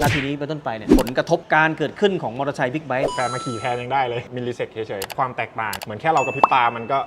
นาทีนี้เป็นต้นไปเนี่ยผลกระทบการเกิดขึ้นของมอเตอร์ไซค์บิ๊กไบค์แฟนมาขี่แทนยังได้เลยมิลลิเซกเฉยๆความแตกต่าง เหมือนแค่เรากับพริบตามันก็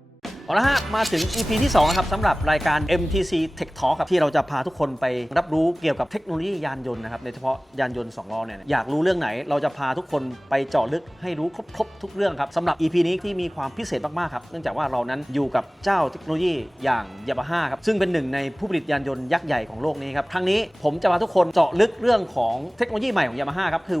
เอาละฮะ มาถึง EP ที่2นะครับสำหรับรายการ MTC Tech Talk ครับที่เราจะพาทุกคนไปรับรู้เกี่ยวกับเทคโนโลยียานยนต์นะครับโดยเฉพาะยานยนต์2ล้อเนี่ยอยากรู้เรื่องไหน เราจะพาทุกคนไปเจาะลึกให้รู้ครบๆทุกเรื่องครับสำหรับ EP นี้ที่มีความพิเศษมากๆครับเนื่องจากว่าเรานั้นอยู่กับเจ้าเทคโนโลยีอย่างยามาฮ่าครับซึ่งเป็นหนึ่งในผู้ผลิตยานยนต์ยักษ์ใหญ่ของโลกนี้ครับครั้งนี้ผมจะพาทุกคนเจาะลึกเรื่องของเทคโนโลยีใหม่ของยามาฮ่าครับคือ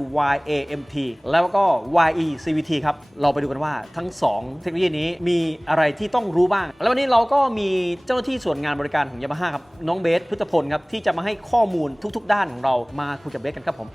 YAMT แล้วก็ YECVT ครับเราไปดูกันว่าทั้งสองเทคโนโลยีนี้มีอะไรที่ต้องรบ้าง แล้ววันนี้เราก็มีเจ้าหน้าที่ส่วนงานบริการของยามาฮ่าครับน้องเบสพุทธพลครับที่จะมาให้ข้อมูลทุก ๆ ด้านของเรามาคุยกับเบสกันครับผม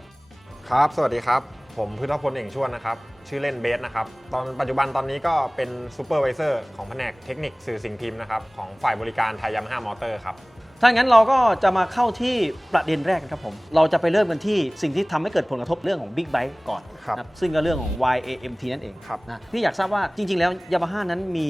ครับ สวัสดีครับ ผมพืทพลเอ่งชวนนะครับ ชื่อเล่นเบสนะครับ ตอนปัจจุบันตอนนี้ก็เป็นซูเปอร์วิเซอร์ของแผนกเทคนิคสื่อสิ่งพิมพ์นะครับของฝ่ายบริการไทยยามาฮ่ามอเตอร์ครับ ถ้างั้นเราก็จะมาเข้าที่ประเด็นแรกกันครับผม เราจะไปเริ่มกันที่สิ่งที่ทำให้เกิดผลกระทบเรื่องของ Big b i t e ก่อน ครับนะซึ่งก็เรื่องของ YAMT นั่นเองครับ นะพี่อยากทราบว่าจริง ๆ แล้วยามาฮ่านั้นมี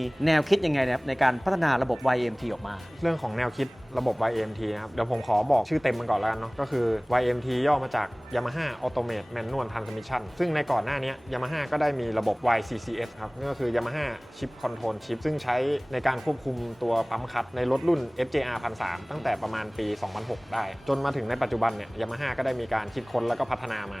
แนวคิดยังไงนะครับในการพัฒนาระบบ YAMT ออกมา เรื่องของแนวคิดระบบ YMT นะครับ เดี๋ยวผมขอบอกชื่อเต็มมันก่อนแล้วกันเนาะ ก็คือ YMT ย่อมาจาก Yamaha Automate Manual Transmission ซึ่งในก่อนหน้านี้ Yamaha ก็ได้มีระบบ YCCS ครับนั่นก็คือ Yamaha Chip Control Chip ซึ่งใช้ในการควบคุมตัวปั๊มคัดในรถรุ่น FJR 1003ตั้งแต่ประมาณปี 2006 ได้ จนมาถึงในปัจจุบันเนี่ย Yamaha ก็ได้มีการคิดค้นแล้วก็พัฒนามา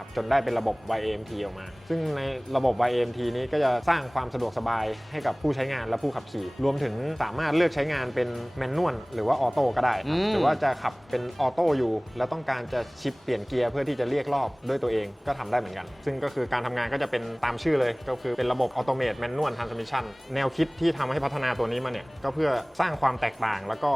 ครับจนได้เป็นระบบ YAMT ออกมา ซึ่งในระบบ YAMT นี้ก็จะสร้างความสะดวกสบายให้กับผู้ใช้งานและผู้ขับขี่ รวมถึงสามารถเลือกใช้งานเป็นแมนนวลหรือว่าออโต้ก็ได้ครับอืม หรือว่าจะขับเป็นออโต้อยู่ แล้วต้องการจะชิปเปลี่ยนเกียร์เพื่อที่จะเรียกรอบด้วยตัวเองก็ทำได้เหมือนกัน ซึ่งก็คือการทำงานก็จะเป็นตามชื่อเลย ก็คือเป็นระบบออโตเม e แมนนวลทรานสมิชันแนวคิดที่ทำให้พัฒนาตัวนี้มาเนี่ย ก็เพื่อสร้างความแตกต่าง แล้วก็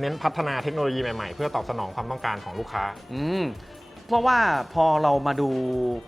เน้นพัฒนาเทคโนโลยีใหม่ๆ เพื่อตอบสนองความต้องการของลูกค้า อืม เพราะว่าพอเรามาดู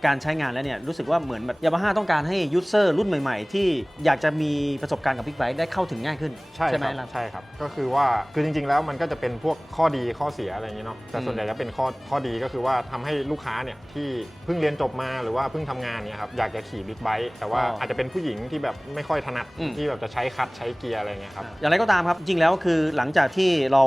การใช้งานแล้วเนี่ยรู้สึกว่าเหมือนแบบยามาฮ่าต้องการให้ยูเซอร์รุ่นใหม่ๆ ที่อยากจะมีประสบการณ์กับ Big b i t e ได้เข้าถึงง่ายขึ้นใช่ไหมครับล่ะ ใช่ครับ ก็คือว่าคือจริงๆ แล้วมันก็จะเป็นพวกข้อดีข้อเสียอะไรอย่างเงี้ยเนาะแต่ส่วนใหญ่จะเป็นข้อข้อดีก็คือว่าทำให้ลูกค้าเนี่ยที่เพิ่งเรียนจบมาหรือว่าเพิ่งทำงานเนี่ยครับอยากจะขี่บิ๊กไบค์แต่ว่าอ๋อออาจจะเป็นผู้หญิงที่แบบไม่ค่อยถนัดอืม ที่แบบจะใช้คลัตช์ใช้เกียร์อะไรเงี้ยครับ อย่างไรก็ตามครับ จริงแล้วคือหลังจากที่เรา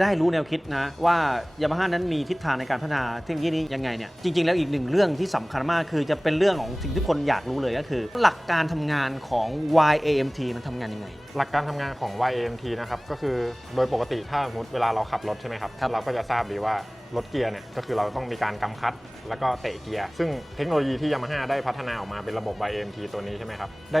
ได้รู้แนวคิดนะ ว่ายามาฮ่านั้นมีทิศทางในการพัฒนาเทคโนโลยีนี้ยังไงเนี่ยจริง ๆ แล้วอีกหนึ่งเรื่องที่สำคัญมากคือจะเป็นเรื่องของสิ่งที่ทุกคนอยากรู้เลยก็คือ หลักการทำงานของ YAMT มันทำงานยังไง หลักการทำงานของ YAMT นะครับก็คือโดยปกติถ้าสมมติเวลาเราขับรถใช่ไหมครับครับเราก็จะทราบดีว่ารถเกียร์เนี่ยก็คือเราต้องมีการกำคัด แล้วก็เตะเกียร์ ซึ่งเทคโนโลยีที่ Yamaha ได้พัฒนาออกมาเป็นระบบ YAMT ตัวนี้ใช่ไหมครับ ได้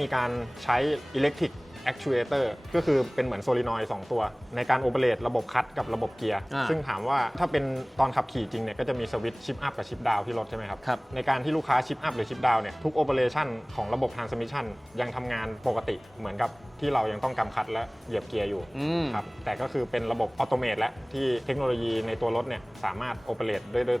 มีการใช้ Electric Actuator ก็คือเป็นเหมือนโซลินอยด์2ตัว ในการโอเปเรตระบบคัดกับระบบเกียร์ อ่าซึ่งถามว่าถ้าเป็นตอนขับขี่จริงเนี่ยก็จะมีสวิตช์ชิปอัพกับชิปดาวที่รถใช่ไหมครับ ครับ ในการที่ลูกค้าชิปอัพหรือชิปดาวเนี่ยทุกโอเปอเรชันของระบบ transmission ยังทำงานปกติเหมือนกับ ที่เรายังต้องกำคัดและเหยียบเกียร์อยู่อืม ครับแต่ก็คือเป็นระบบออโตเมตและที่เทคโนโลยีในตัวรถเนี่ยสามารถโอเปเรตด้วยด้วย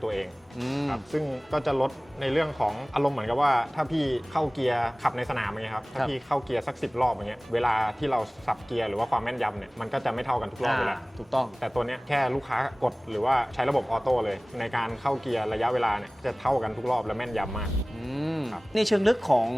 ตัวเอง อืม ครับซึ่งก็จะลดในเรื่องของอารมณ์เหมือนกับว่า ถ้าพี่เข้าเกียร์ขับในสนามอย่างเงี้ยครับ ถ้าครับ พี่เข้าเกียร์สักสิรอบอย่างเงี้ยเวลาที่เราสับเกียร์หรือว่าความแม่นยำเนี่ยมันก็จะไม่เท่ากันทุกรอบอยู่แล้วอ่าถูกต้อง แต่ตัวเนี้ยแค่ลูกค้ากดหรือว่าใช้ระบบออโต้เลย ในการเข้าเกียร์ระยะเวลาเนี่ยจะเท่ากันทุกรอบและแม่นยำมาก อืม ครับ ในเชิงลึกของ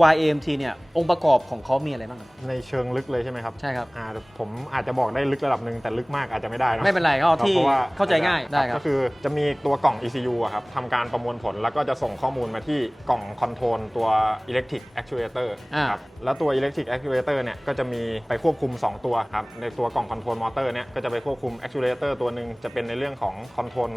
YAMT เนี่ยองค์ประกอบของเขามีอะไรบ้างครับ ในเชิงลึกเลยใช่ไหมครับใช่ครับ อ่าผมอาจจะบอกได้ลึกระดับหนึ่งแต่ลึกมากอาจจะไม่ได้เนอะไม่เป็นไรก็เอาที่พระว่เข้าใจง่ายได้ครับ ก็คือจะมีตัวกล่อง ECU อะครับทำการประมวลผลแล้วก็จะส่งข้อมูลมาที่กล่องคอนโทรลตัว Electric Actuator อ่า ครับแล้วตัว Electric Actuator เนี่ยก็จะมีไปควบคุม 2 ตัวครับในตัวกล่องคอนโทรลมอเตอร์เนี่ยก็จะไปควบคุม Actuator ตัวหนึ่งจะเป็นในเรื่องของคอนโทรล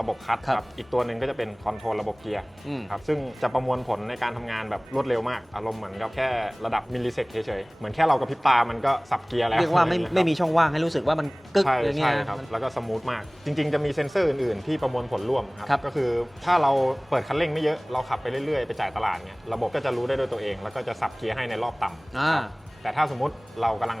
ระบบคัตครับครับอีกตัวหนึ่งก็จะเป็นคอนโทรลระบบเกียร์อืม ครับซึ่งจะประมวลผลในการทำงานแบบรวดเร็วมากอารมณ์เหมือนกับแค่ระดับมิลลิเซกเฉยๆ เหมือนแค่เรากระพริบตามันก็สับเกียร์แล้วเรียกว่าไม่อะรไม่เงี้ยมีช่องว่างให้รู้สึกว่ามันกึกใช่อย่างเงี้ใช่ยครับมันแล้วก็สมูทมาก จริง ๆ จะมีเซ็นเซอร์อื่นๆ ที่ประมวลผลร่วมคครัรับก็คือถ้าเราเปิดคันเร่งไม่เยอะ เราขับไปเรื่อยๆ ไปจ่ายตลาดเนี่ยระบบก็จะรู้ได้ด้วยตัวเอง แล้วก็จะสับเกียร์ให้ในรอบต่ำ อ่าครับ แต่ถ้าสมมติเรากำลัง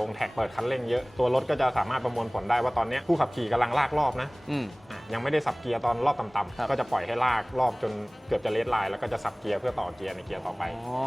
ลงแท็กเปิดคันเร่งเยอะตัวรถก็จะสามารถประมวลผลได้ว่าตอนเนี้ยผู้ขับขี่กำลังลากรอบนะอืมอะยังไม่ได้สับเกียร์ตอนรอบต่ำครับๆก็จะปล่อยให้ลากรอบจนเกือบจะเลสไลน์แล้วก็จะสับเกียร์เพื่อต่อเกียร์ในเกียร์ต่อไปอ๋อ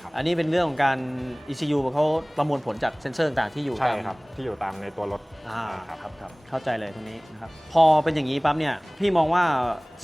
ครับอันนี้เป็นเรื่องของการ ECU เขาประมวลผลจากเซ็นเซอร์ต่างๆที่อยู่ใช่ตามครับที่อยู่ตามในตัวรถ ออ่าครับครับครับเข้าใจเลยตรงนี้นะครับพอเป็นอย่างนี้ปั๊บเนี่ยพี่มองว่า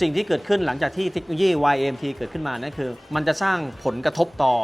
สิ่งที่เกิดขึ้นหลังจากที่เทคโนโลยี YMT เกิดขึ้นมานั่นคือ มันจะสร้างผลกระทบต่อ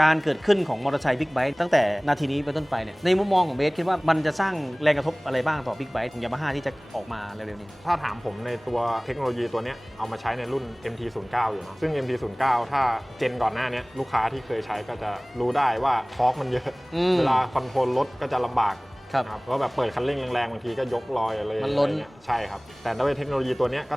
การเกิดขึ้นของมอเตอร์ไซค์บิ๊กไบค์ตั้งแต่นาทีนี้เป็นต้นไปเนี่ยในมุมมองของเบสคิดว่ามันจะสร้างแรงกระทบอะไรบ้างต่อบิ๊กไบค์ของยามาฮ่าที่จะออกมาเร็วๆนี้ ถ้าถามผมในตัวเทคโนโลยีตัวเนี้ยเอามาใช้ในรุ่น MT09 อยู่เนาะซึ่ง MT09 ถ้าเจนก่อนหน้าเนี้ยลูกค้าที่เคยใช้ก็จะรู้ได้ว่าทอร์กมันเยอะ อืม เวลาคอนโทรลรถก็จะลำบาก ครับนะครับเพราะแบบเปิดคันเร่งแรงๆบางทีก็ยกลอยอะไรมันล้นอะไรเงี้ยใช่ครับ แต่ด้วยเทคโนโลยีตัวเนี้ยก็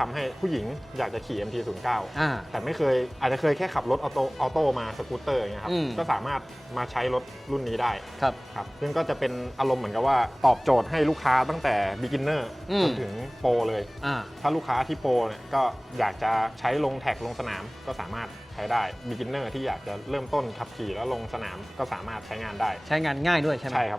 ทำให้ผู้หญิงอยากจะขี่ MT09 อ่าแต่ไม่เคยอาจจะเคยแค่ขับรถออโต้ออโต้มาสกูตเตอร์อย่างเงี้ยครับอืมก็สามารถมาใช้รถรุ่นนี้ได้ ครับ ครับซึ่งก็จะเป็นอารมณ์เหมือนกับว่าตอบโจทย์ให้ลูกค้าตั้งแต่ beginner อืม จนถึงโปรเลย อ่า ถ้าลูกค้าที่โปรเนี่ยก็อยากจะใช้ลงแท็กลงสนามก็สามารถ ใช้ได้ beginner ที่อยากจะเริ่มต้นขับขี่แล้วลงสนามก็สามารถใช้งานได้ ใช้งานง่ายด้วยใช่ไหมใช่ครั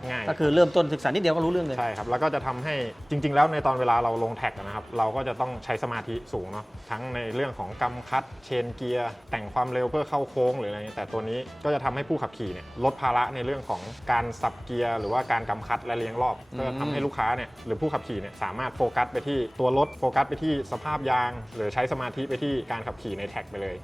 บง่าย ก็คือเริ่มต้นศึกษานิดเดียวก็รู้เรื่องเลยใช่ครับ แล้วก็จะทำให้จริง ๆ แล้วในตอนเวลาเราลงแท็กนะครับเราก็จะต้องใช้สมาธิสูงเนาะทั้งในเรื่องของกำคัดเชนเกียร์แต่งความเร็วเพื่อเข้าโค้งหรืออะไรเงี้ยแต่ตัวนี้ก็จะทำให้ผู้ขับขี่เนี่ยลดภาระในเรื่องของการสับเกียร์หรือว่าการกำคัดและเลี้ยงรอบอืมก็จะทำให้ลูกค้าเนี่ยหรือผู้ขับขี่เนี่ยสามารถโฟกัสไปที่ตัวรถโฟกัสไปที่สภาพยาง หรือใช้สมาธิไปที่การขับขี่ในแท็กไปเลย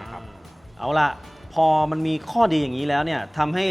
นะครับ เอาละพอมันมีข้อดีอย่างนี้แล้วเนี่ยทำให้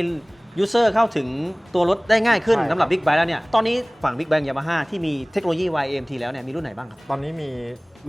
ยูเซอร์เข้าถึงตัวรถได้ง่ายขึ้นใช่ครับ สำหรับ Big b i แล้วเนี่ย ตอนนี้ฝั่ง Big Bang Yamaha ที่มีเทคโนโลยี YMT แล้วเนี่ยมีรุ่นไหนบ้างครับ ตอนนี้มี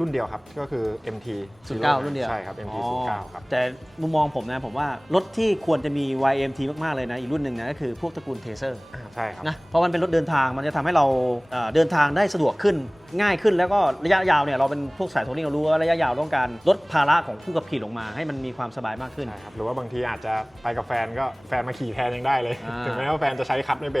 รุ่นเดียวครับ ก็คือ MT 09รุ่นเดียว ใช่ครับ MT อ๋อ09ครับแต่มุมมองผมนะ ผมว่ารถที่ควรจะมี YMT มาก ๆ เลยนะ อีกรุ่นหนึ่งนะก็คือพวกตระกูลเทเซอร์อ่าใช่ครับนะเพราะมันเป็นรถเดินทางมันจะทำให้เราเอ่อเดินทางได้สะดวกขึ้นง่ายขึ้นแล้วก็ระยะยาวเนี่ยเราเป็นพวกสายโทรลิ่งเรารู้ว่าระยะยาวต้องการลดภาระของผู้ขับขี่ลงมา ให้มันมีความสบายมากขึ้นใช่ครับหรือว่าบางทีอาจจะไปกับแฟนก็แฟนมาขี่แทนยังได้เลยอ่าถึงแม้ว่าแฟนจะใช้คัดไม่เป็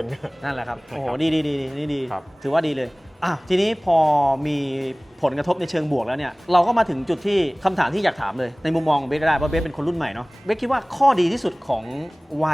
นนั่นแหละครับโอ้โหครับดีดีดีดีนี่ดีครับถือว่าดีเลย อะทีนี้พอมีผลกระทบในเชิงบวกแล้วเนี่ยเราก็มาถึงจุดที่คำถามที่อยากถามเลย ในมุมมองของเบสก็ได้เพราะเบสเป็นคนรุ่นใหม่เนาะเบสคิดว่าข้อดีที่สุดของ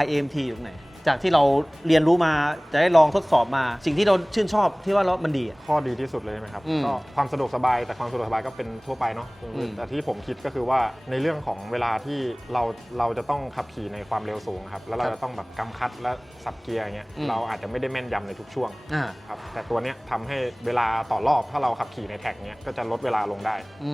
YMT อยู่ตรงไหน จากที่เราเรียนรู้มาจะได้ลองทดสอบมา สิ่งที่เราชื่นชอบที่ว่าเรามันดีอะ ข้อดีที่สุดเลยใช่ไหมครับอืมก็ความสะดวกสบายแต่ความสะดวกสบายก็เป็นทั่วไปเนาะอืม แต่ที่ผมคิดก็คือว่าในเรื่องของเวลาที่เราเราจะต้องขับขี่ในความเร็วสูงครับแล้วเราจะต้องแบบกำคัดและสับเกียร์อย่างเงี้ยอืมเราอาจจะไม่ได้แม่นยำในทุกช่วงอ่าครับแต่ตัวเนี้ยทำให้เวลาต่อรอบถ้าเราขับขี่ในแท็กเนี้ยก็จะลดเวลาลงได้อื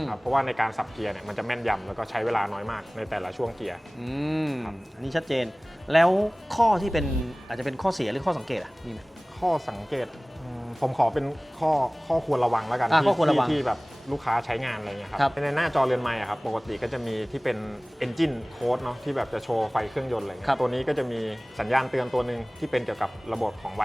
มครับเพราะว่าในการสับเกียร์เนี่ยมันจะแม่นยำแล้วก็ใช้เวลาน้อยมากในแต่ละช่วงเกียร์ อืมครับอันนี้ชัดเจน แล้วข้อที่เป็นอาจจะเป็นข้อเสียหรือข้อสังเกตอะมีไหม ข้อสังเกตอืมผมขอเป็นข้อข้อควรระวังแล้วกันอะที่ข้อควรระวังที่ที่แบบลูกค้าใช้งานอะไรเงี้ยครับครับ ในหน้าจอเรือนไม้อะครับปกติก็จะมีที่เป็น Engine Code เนาะที่แบบจะโชว์ไฟเครื่องยนต์อะไรเงี้ครับยตัวนี้ก็จะมีสัญญาณเตือนตัวหนึ่งที่เป็นเกี่ยวกับระบบของ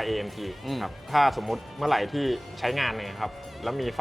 YAMT อืม ครับถ้าสมมุติเมื่อไหร่ที่ใช้งานเนี่ยครับแล้วมีไฟ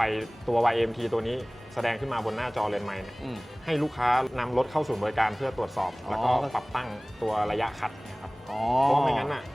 ตัว YAMT ตัวนี้แสดงขึ้นมาบนหน้าจอเรือนไม้เนี่ยอืม ให้ลูกค้านำรถเข้าศูนย์บริการเพื่อตรวจสอบ แล้วก็อ๋อ ปรับตั้งตัวระยะคัดเนะครับ อ๋อ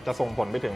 จะส่งผลไปถึง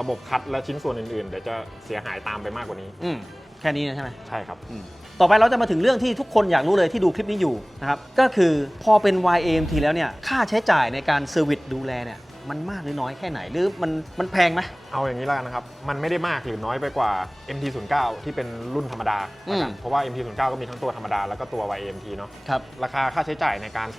ระบบคัดและชิ้นส่วนอื่นๆ เดี๋ยวจะเสียหายตามไปมากกว่านี้ อืมแค่นี้นะใช่ไหม ใช่ครับอืมต่อไปเราจะมาถึงเรื่องที่ทุกคนอยากรู้เลยที่ดูคลิปนี้อยู่นะครับ ก็คือพอเป็น YAMT แล้วเนี่ย ค่าใช้จ่ายในการเซอร์วิสดูแลเนี่ย มันมากหรือน้อยแค่ไหน หรือมันมันแพงไหม เอาอย่างนี้แล้วกันนะครับ มันไม่ได้มากหรือน้อยไปกว่า MT09 ที่เป็นรุ่นธรรมดาอืมละกันเพราะว่า MT09 ก็มีทั้งตัวธรรมดาแล้วก็ตัว YMT เนาะ ครับ ราคาค่าใช้จ่ายในการเซ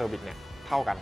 อร์วิสเนี่ยเท่ากัน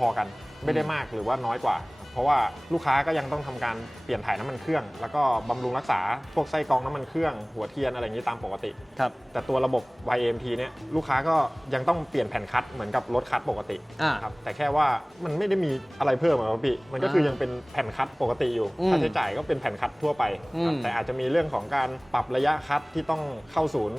พอๆกัน ไม่ได้มากหรือว่าน้อยกว่า เพราะว่าลูกค้าก็ยังต้องทำการเปลี่ยนถ่ายน้ำมันเครื่อง แล้วก็บำรุงรักษาพวกไส้กรองน้ำมันเครื่อง หัวเทียนอะไรอย่างนี้ตามปกติครับแต่ตัวระบบ YMT เนี่ยลูกค้าก็ยังต้องเปลี่ยนแผ่นคัดเหมือนกับรถคัดปกติอ่าครับแต่แค่ว่ามันไม่ได้มีอะไรเพิ่มอะครับพี่มันก็คืออ่ายัยังเป็นแผ่นคัดปกติอยู่อืมค่าใช้จ่ายก็เป็นแผ่นคัดทั่วไปครับอืมแต่อาจจะมีเรื่องของการปรับระยะคัดที่ต้องเข้าศูนย์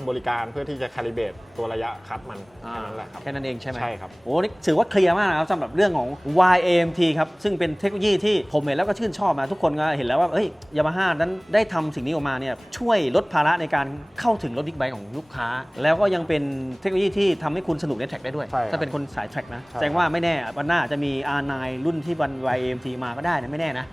บริการเพื่อที่จะคาลิเบตตัวระยะคัดมันแค่นั้นแหละครับแค่นั้นเองใช่ไหมใช่ครับโอ้นี่ถือว่าเคลียร์มากนะครับสำหรับเรื่องของ YAMT ครับซึ่งเป็นเทคโนโลยีที่ผมเห็นแล้วก็ชื่นชอบนะทุกคนก็เห็นแล้วว่าเอ้ยยามาฮ่านั้นได้ทำสิ่งนี้ออกมาเนี่ยช่วยลดภาระในการเข้าถึงรถบิ๊กไบค์ของลูกค้า แล้วก็ยังเป็นเทคโนโลยีที่ทำให้คุณสนุกในแท็กได้ด้วยใช่ครับถ้าเป็นคนสายแท็กนะใช่แสดงว่าไม่แน่วันหน้าจะมี R9 รุ่นที่วัน YAMT มาก็ได้นะไม่แน่นะ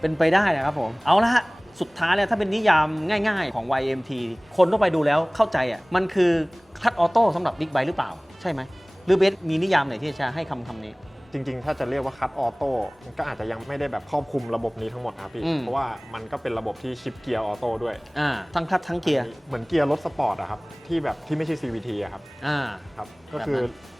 เป็นไปได้นะครับผมเอาละฮะสุดท้ายเนี่ยถ้าเป็นนิยามง่ายๆของ YMT คนทั่วไปดูแล้วเข้าใจอะมันคือคลัตออโต้สำหรับบิ๊กไบค์หรือเปล่า ใช่ไหมหรือเบสมีนิยามไหนที่จะให้คำคำนี้ จริงๆ ถ้าจะเรียกว่าคัดออโต้มันก็อาจจะยังไม่ได้แบบครอบคลุมระบบนี้ทั้งหมดนะครับพี่ อืม เพราะว่ามันก็เป็นระบบที่ชิปเกียร์ออโต้ด้วย อ่าทั้งคลัตทั้งเกียร์เหมือนเกียร์รถสปอร์ตอะครับที่แบบที่ไม่ใช่ CVT อะครับอ่า ครับ ก็แบบนั้นคือ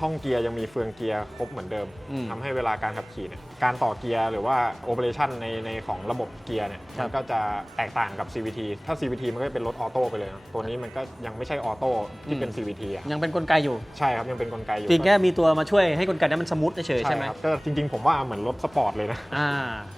ห้องเกียร์ยังมีเฟืองเกียร์ครบเหมือนเดิมอืมทำให้เวลาการขับขี่เนี่ยการต่อเกียร์หรือว่าโอเปอเรชันในในของระบบเกียร์เนี่ยครัมับนก็จะแตกต่างกับ CVT ถ้า CVT มันก็จะเป็นรถออโต้ไปเลยนะตัวนี้มันก็ยังไม่ใช่ออโต้ที่เป็น CVT อะยังเป็นกลไกอยู่ใช่ครับยังเป็นกลไกอยู่เพียงแค่มีตัวมาช่วยให้กลไกนั้นมันสมูทเฉยๆใช่ใช่ไหมครับก็จริงๆ ผมว่าเหมือนรถสปอร์ตเลยนะ อ่า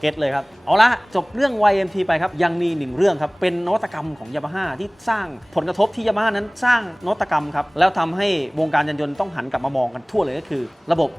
เก็ตเลยครับ เอาละจบเรื่อง YMT ไปครับ ยังมีหนึ่งเรื่องครับ เป็นนวัตกรรมของยามาฮ่าที่สร้างผลกระทบที่ยามาฮ่านั้นสร้างนวัตกรรมครับ แล้วทำให้วงการยานยนต์ต้องหันกลับมามองกันทั่วเลยก็คือ ระบบ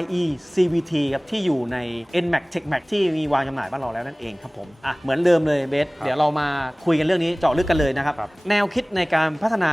YE CVT ครับที่อยู่ใน NMAX TechMax ที่มีวางจำหน่ายบ้านเราแล้วนั่นเองครับผมอะเหมือนเดิมเลยเบสครับเดี๋ยวเรามาคุยกันเรื่องนี้เจาะลึกกันเลยนะครับครับแนวคิดในการพัฒนา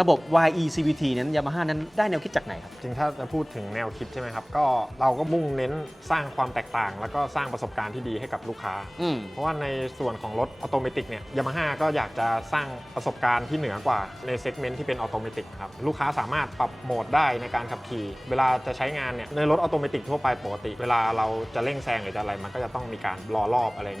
ระบบ YE CVT นั้นยามาฮ่านั้นได้แนวคิดจากไหนครับ จริงถ้าจะพูดถึงแนวคิดใช่ไหมครับ ก็เราก็มุ่งเน้นสร้างความแตกต่าง แล้วก็สร้างประสบการณ์ที่ดีให้กับลูกค้า อืม เพราะว่าในส่วนของรถออโตเมติกเนี่ยยามาฮ่าก็อยากจะสร้างประสบการณ์ที่เหนือกว่าในเซกเมนต์ที่เป็นออโตเมติกครับลูกค้าสามารถปรับโหมดได้ในการขับขี่ เวลาจะใช้งานเนี่ยในรถออโตเมติกทั่วไปปกติ เวลาเราจะเร่งแซงหรือจะอะไรมันก็จะต้องมีการรอรอบอะไรอย่า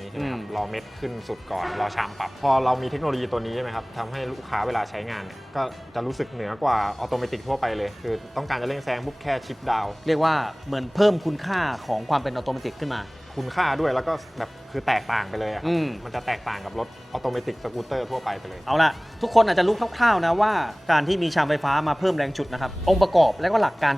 งนี้ใช่ไหมครับอืม รอเม็ดขึ้นสุดก่อนรอชามปรับ พอเรามีเทคโนโลยีตัวนี้ใช่ไหมครับทำให้ลูกค้าเวลาใช้งานเนี่ยก็จะรู้สึกเหนือกว่าออโตเมติกทั่วไปเลย คือต้องการจะเร่งแซงปุ๊บแค่ชิปดาวน์เรียกว่าเหมือนเพิ่มคุณค่าของความเป็นออโตเมติกขึ้นมา คุณค่าด้วยแล้วก็แบบคือแตกต่างไปเลยอะครับอืม มันจะแตกต่างกับรถออโตเมติกสกูตเตอร์ทั่วไปไปเลย เอาล่ะ ทุกคนอาจจะรู้คร่าวๆนะว่าการที่มีชามไฟฟ้ามาเพิ่มแรงจุดนะครับ องค์ประกอบและก็หลักการ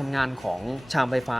ทำงานของชามไฟฟ้า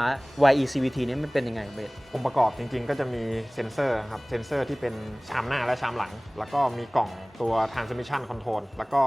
YECVT นี้มันเป็นยังไงเบส องค์ประกอบจริงๆ ก็จะมีเซ็นเซอร์ครับ เซ็นเซอร์ที่เป็นชามหน้าและชามหลัง แล้วก็มีกล่องตัว transmission control แล้วก็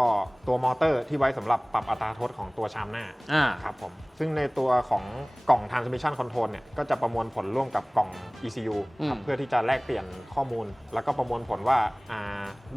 ตัวมอเตอร์ที่ไว้สำหรับปรับอัตราโทษของตัวชามหน้าอ่า ครับผม ซึ่งในตัวของกล่อง transmission control เนี่ย ก็จะประมวลผลร่วมกับกล่อง ECU ครับอืม เพื่อที่จะแลกเปลี่ยนข้อมูล แล้วก็ประมวลผลว่าอ่า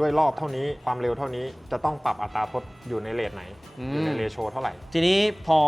ด้วยรอบเท่านี้ความเร็วเท่านี้จะต้องปรับอัตราทดอยู่ในเรทไหน อยู่ในเรโชเท่าไหร่ ทีนี้พอ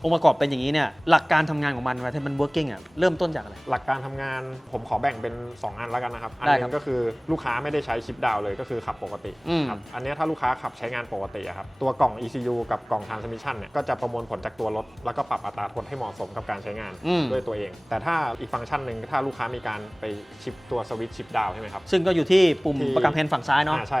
องค์ประกอบเป็นอย่างนี้เนี่ยหลักการทำงานของมันเวลาที่มัน working อะเริ่มต้นจากอะไร หลักการทำงานผมขอแบ่งเป็น 2 อันแล้วกันนะครับ อันได้หครันึบงก็คือลูกค้าไม่ได้ใช้ชิปดาวน์เลยก็คือขับปกติอืมครับอันเนี้ยถ้าลูกค้าขับใช้งานปกติอะครับตัวกล่อง ECU กับกล่อง transmission เนี่ยก็จะประมวลผลจากตัวรถ แล้วก็ปรับอัตราโทษให้เหมาะสมกับการใช้งานอืมด้วยตัวเอง แต่ถ้าอีกฟังก์ชันหนึ่งถ้าลูกค้ามีการไปชิปตัวสวิตช์ชิปดาวน์ใช่ไหมครับซึ่งก็อยู่ที่ปุ่มที่ประกำแพนฝั่งซ้ายเนาะอ่าใช่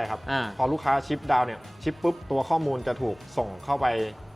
ครับอ่าพอลูกค้าชิปดาวน์เนี่ยชิปปุ๊บตัวข้อมูลจะถูกส่งเข้าไป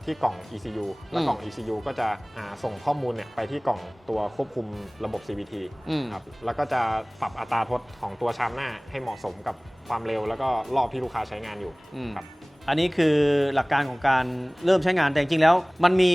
ที่กล่อง ECU แล้วกล่อง ECU ก็จะอ่าส่งข้อมูลเนี่ยไปที่กล่องตัวควบคุมระบบ CVT อืมครับแล้วก็จะปรับอัตราโทษของตัวชามหน้าให้เหมาะสมกับความเร็ว แล้วก็รอบที่ลูกค้าใช้งานอยู่อืมครับอันนี้คือหลักการของการเริ่มใช้งานแต่จริงๆแล้ว มันมี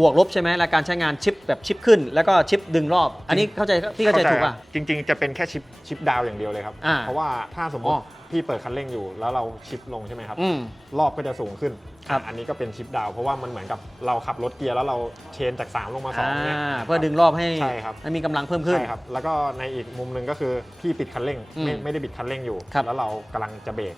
บวกลบใช่ไหมหลักการใช้งานชิปแบบชิปขึ้น แล้วก็ชิปดึงรอบ อันนี้เข้าใจพี่เข้าใจถูกป่ะจริง ๆ จะเป็นแค่ชิปชิปดาวอย่างเดียวเลยครับอ่าเพราะว่าถ้าสมมอ๋ติอพี่เปิดคันเร่งอยู่ แล้วเราชิปลงใช่ไหมครับ อืม รอบก็จะสูงขึ้น ครับ อันนี้ก็เป็นชิปดาวเพราะว่ามันเหมือนกับเราขับรถเกียร์แล้วเราเชนจาก 3 ลงมา2เนี่ย อ่าเพื่อดึงรอบให้ใช่ครับ ให้มีกำลังเพิ่มขึ้น ใช่ครับ แล้วก็ในอีกมุมหนึ่งก็คือพี่ปิดคันเร่งไม่อืมไม่ได้ปิดคันเร่งอยู่ ครับแล้วเรากำลังจะเบรก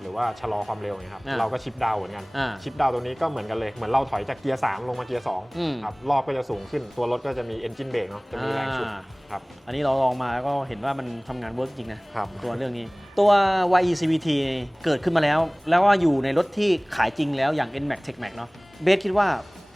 หรือว่าชะลอความเร็วอย่างเงี้ยครับอ่าเราก็ชิปดาวเหมือนกัน อ่าชิปดาวตัวนี้ก็เหมือนกันเลย เหมือนเราถอยจากเกียร์3ลงมาเกียร์อืม 2ครับรอบก็จะสูงขึ้น ตัวรถก็จะมีเอนจินเบรกเนาะจะมีแรงชุดอ่า ครับ อันนี้เราลองมาก็เห็นว่ามันทำงานเวิร์กจริงนะครับ ตัวเรื่องนี้ ตัว YECVT เกิดขึ้นมาแล้ว แล้วก็อยู่ในรถที่ขายจริงแล้วอย่าง NMAX TechMax เนาะเบสคิดว่า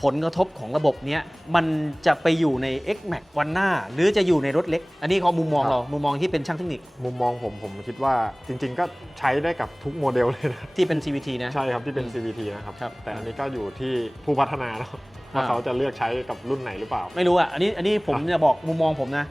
ผลกระทบของระบบเนี้ยมันจะไปอยู่ใน XMAX วันหน้า หรือจะอยู่ในรถเล็ก อันนี้เขามุมมองครับ เรามุมมองที่เป็นช่างเทคนิคมุมมองผมผมคิดว่าจริง ๆ ก็ใช้ได้กับทุกโมเดลเลยนะ ที่เป็น CVT นะ ใช่ครับที่เป็นอืม CVT นะครับ ครับแต่อันนี้ก็อยู่ที่ผู้พัฒนาเนาะว่าอ่า เขาจะเลือกใช้กับรุ่นไหนหรือเปล่า ไม่รู้อะ อันนี้อันนี้ผมจะบอกมุมมองผมนะ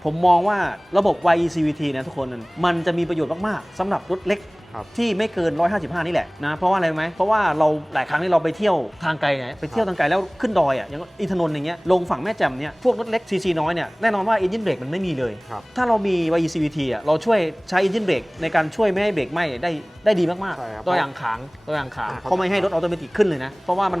ผมมองว่าระบบ YECVT นะทุกคนมันจะมีประโยชน์มาก ๆสำหรับรถเล็กครับที่ไม่เกิน 155 นี่แหละนะ เพราะว่าอะไรรู้ไหม เพราะว่าเราหลายครั้งที่เราไปเที่ยวทางไกลเนี่ยไปเที่ยวทางไกลแล้วขึ้นดอยอะ อย่างอินทนนท์อย่างเงี้ย ลงฝั่งแม่แจ่มเนี่ย พวกรถเล็กซีซีน้อยเนี่ย แน่นอนว่าอินจินเบรกมันไม่มีเลยครับถ้าเรามี YECVT อะ เราช่วยใช้อินจินเบรกในการช่วยไม่ให้เบรกไหม้ได้ ได้ดีมากใช่ครับ ๆ ตัวอย่างขางตัวอย่างขางอ่าเขาไม่ให้รถออโตเมติกขึ้นเลยนะ เพราะว่ามัน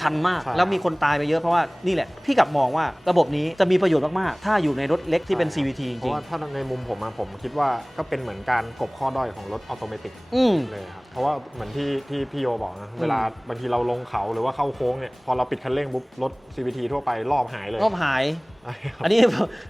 ชันมาก ใช่แล้วมีคนตายไปเยอะเพราะว่านี่แหละ พี่กลับมองว่าระบบนี้จะมีประโยชน์มาก ๆ ถ้าอยู่ในรถเล็กที่เป็น CVT จเพริราะงว่าถ้าในมุมผมอะผมคิดว่าก็เป็นเหมือนการกลบข้อด้อยของรถออโตเมติกๆอืม เลยครับ เพราะว่าเหมือนที่ที่พี่โยบอกนะเวลาบางทีเราลงเขาหรือว่าเข้าโค้งเนี่ยพอเราปิดคันเร่งปุ๊บรถ CVT ทั่วไปรอบหายเลยรอบหายใช่ครับอันนี้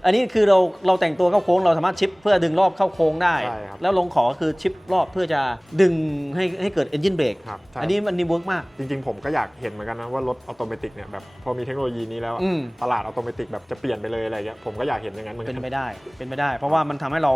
อันนี้คือเราเราแต่งตัวเข้าโค้งเราสามารถชิปเพื่อดึงรอบเข้าโค้งได้ใช่ครับแล้วลงขอคือชิปรอบเพื่อจะดึงให้ให้เกิด engine brake ครับใช่อันนี้มันนี่เวิร์กมาก จริง ๆ ผมก็อยากเห็นเหมือนกันนะว่ารถออโตเมติกเนี่ยแบบพอมีเทคโนโลยีนี้แล้วอะอืมตลาดออโตเมติกแบบจะเปลี่ยนไปเลยอะไรเงี้ยผมก็อยากเห็นอย่างนั้นเหมือนเป็กันนไปได้เป็นไปได้ เพราะว่ามันทำให้เรา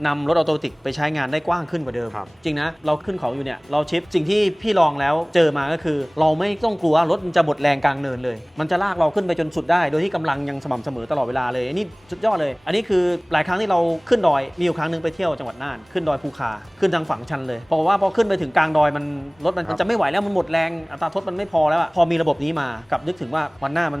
นำรถออโตเมติกไปใช้งานได้กว้างขึ้นกว่าเดิมครับจริงนะเราขึ้นเขาอยู่เนี่ยเราชิปสิ่งที่พี่ลองแล้วเจอมาก็คือ เราไม่ต้องกลัวว่ารถมันจะหมดแรงกลางเนินเลย มันจะลากเราขึ้นไปจนสุดได้ โดยที่กำลังยังสม่ำเสมออตลอดเวลาเลยอันนี้สุดยอดเลย อันนี้คือหลายครั้งที่เราขึ้นดอยมีอยู่ครั้งหนึงไปเที่ยวจังหวัดน่านขึ้นดอยภูคาขึ้นทางฝั่งชันเลยเพราะว่าพอขึ้นไปถึงกลางดอยมันรถมันครับจะไม่ไหวแล้วมันหมดแรงอัตราทดมันไม่พอแล้วอะพอมีระบบนี้มากับนึกถึงว่าวันหน้ามัน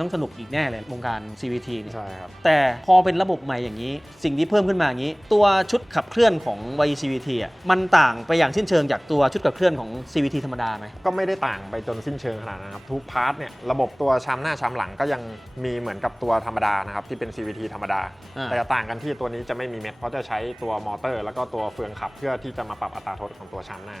ต้องสนุกอีกแน่เลยวงการ CVT เนี่ยใช่ครับแต่พอเป็นระบบใหม่อย่างนี้ สิ่งที่เพิ่มขึ้นมาอย่างนี้ ตัวชุดขับเคลื่อนของ y CVT อะมันต่างไปอย่างสิ้นเชิงจากตัวชุดขับเคลื่อนของ CVT ธรรมดาไหม ก็ไม่ได้ต่างไปจนสิ้นเชิงขนาดนั้นครับ ทุกพาร์ทเนี่ยระบบตัวชามหน้าชามหลังก็ยังมีเหมือนกับตัวธรรมดานะครับที่เป็น CVT ธรรมดา อ่า แต่จะต่างกันที่ตัวนี้จะไม่มีเม็ดเพราะจะใช้ตัวมอเตอร์ แล้วก็ตัวเฟืองขับเพื่อที่จะมาปรับอัตราทดของตัวชามหน้า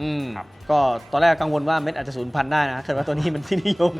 อืมครับก็ตอนแรกกังวลว่าเม็ดอาจจะศูนย์พันได้นะเกิดว่าตัวนี้มันที่นิยม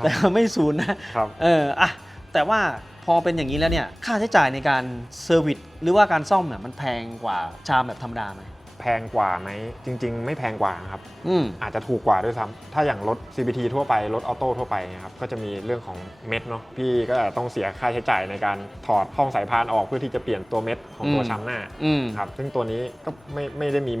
แต่ไม่ศูนย์นะครับ เอออะแต่ว่าพอเป็นอย่างนี้แล้วเนี่ยค่าใช้จ่ายในการเซอร์วิสหรือว่าการซ่อมเนี่ยมันแพงกว่าชามแบบธรรมดาไหม แพงกว่าไหมจริง ๆ ไม่แพงกว่าครับ อืม อาจจะถูกกว่าด้วยซ้ำถ้าอย่างรถ CVT ทั่วไป รถออโต้ทั่วไปนะครับ ก็จะมีเรื่องของเม็ดเนาะ พี่ก็ต้องเสียค่าใช้จ่ายในการถอดห้องสายพานออกเพื่อที่จะเปลี่ยนตัวเม็ดของตัวอืม ช้ำหน้าอืม ครับ ซึ่งตัวนี้ก็ไม่ไม่ได้มีเ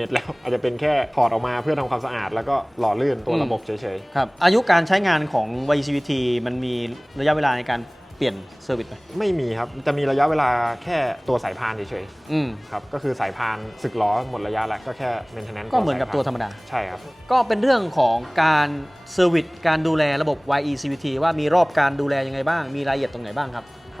ม็ดแล้ว อาจจะเป็นแค่ถอดออกมาเพื่อทำความสะอาด แล้วก็หล่อลื่นตัวอืม ระบบเฉยครับอายุการใช้งานของ y CVT มันมีระยะเวลาในการเปลี่ยนเซอร์วิสไหมๆไม่มีครับ จะมีระยะเวลาแค่ตัวสายพานเฉยอืม ๆครับ ก็คือสายพานสึกล้อหมดระยะแล้วก็แค่ maintenance ก็เหมือนกับตัวธรรมดา ใช่ครับ ก็เป็นเรื่องของการเซอร์วิสการดูแลระบบ YE CVT ว่ามีรอบการดูแลยังไงบ้าง มีรายละเอียดตรงไหนบ้างครับ ค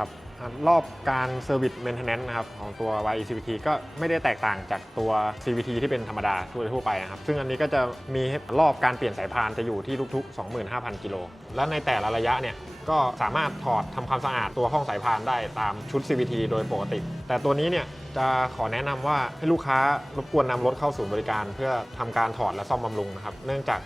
รับอ่ารอบการเซอร์วิสเมนเทนแนนซ์นะครับของตัว YE CVT ก็ไม่ได้แตกต่างจากตัว CVT ที่เป็นธรรมดาทั่วทั่วไปนะครับ ซึ่งอันนี้ก็จะมีให้รอบการเปลี่ยนสายพานจะอยู่ที่ทุกๆ 25,000 กิโล และในแต่ละระยะเนี่ยก็สามารถถอดทำความสะอาดตัวห้องสายพานได้ตามชุด CVT โดยปกติ แต่ตัวนี้เนี่ยจะขอแนะนำว่าให้ลูกค้ารบกวนนำรถเข้าศูนย์บริการ เพื่อทำการถอดและซ่อมบำรุงนะครับ เนื่องจาก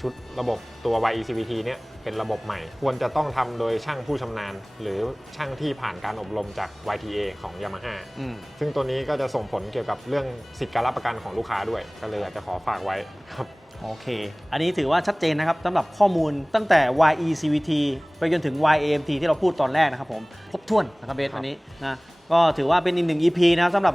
ชุดระบบตัว YE CVT เนี่ยเป็นระบบใหม่ ควรจะต้องทำโดยช่างผู้ชำนาญ หรือช่างที่ผ่านการอบรมจาก YTA ของ Yamaha อืมซึ่งตัวนี้ก็จะส่งผลเกี่ยวกับเรื่องสิทธิการรับประกันของลูกค้าด้วย ก็เลยอยากจะขอฝากไว้ครับ โอเค อันนี้ถือว่าชัดเจนนะครับสำหรับข้อมูลตั้งแต่ YE CVT ไปจนถึง YAMT ที่เราพูดตอนแรกนะครับผมครบถ้วนนะครับเบสครับวันนี้นะก็ถือว่าเป็นอีกหนึ่ง EP นะครับสำหรับ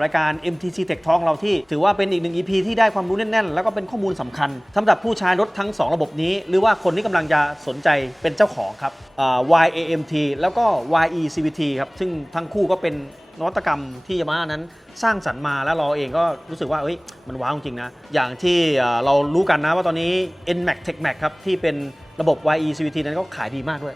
รายการ MTC Tech Talk เราที่ถือว่าเป็นอีกหนึ่ง EP ที่ได้ความรู้แน่นๆ แล้วก็เป็นข้อมูลสำคัญสำหรับผู้ใช้รถทั้ง 2 ระบบนี้ หรือว่าคนที่กำลังจะสนใจเป็นเจ้าของครับอ่า YAMT แล้วก็ YE CVT ครับซึ่งทั้งคู่ก็เป็น นวัตกรรมที่ยามานั้นสร้างสรรค์มาแล้วเราเองก็รู้สึกว่าเอ้ยมันว้าวจริงนะ อย่างที่เรารู้กันนะว่าตอนนี้ NMAX TechMax ครับที่เป็นระบบ YE CVT นั้นก็ขายดีมากด้วย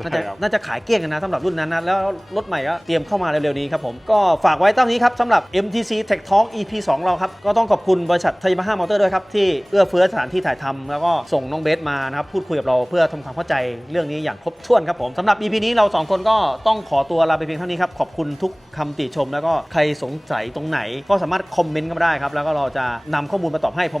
น่าจะใช่ครับน่าจะขายเกลี้ยงกันนะสำหรับรุ่นนั้นนะแล้วรถใหม่ก็เตรียมเข้ามาเร็วๆนี้ครับผมก็ฝากไว้ตั้งนี้ครับสำหรับ MTC Tech Talk EP 2 เราครับก็ต้องขอบคุณบริษัทไทยมาฮ่ามอเตอร์ด้วยครับที่เอื้อเฟื้อสถานที่ถ่ายทำแล้วก็ส่งน้องเบสมานะครับพูดคุยกับเราเพื่อทำความเข้าใจเรื่องนี้อย่างครบถ้วนครับผมสำหรับ EP นี้เราสองคนก็ต้องขอตัวลาไปเพียงเท่านี้ครับขอบคุณทุกคำติชม แล้วก็ใครสงสัยตรงไหน ก็สามารถคอมเมนต์กันมาได้ครับแล้วก็เราจะนำข้อมูลมาตอบให้ผม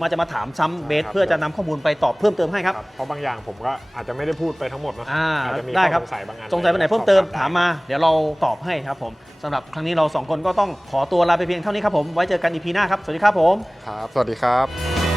อาจจะมาถามซ้ำเบสครับเพื่อจะนำข้อมูลไปตอบเพิ่มเติมให้ครับครับเพราะบางอย่างผมก็อาจจะไม่ได้พูดไปทั้งหมดเนอะอ่าอาจจะมีได้ข้อครับสงสัยบางอันสงสัยไปไหนเพิ่มเติมสอบถามได้มาเดี๋ยวเราตอบให้ครับผมสำหรับครั้งนี้เราสองคนก็ต้องขอตัวลาไปเพียงเท่านี้ครับผมไว้เจอกันอีพีหน้าครับสวัสดีครับผมครับ สวัสดีครับ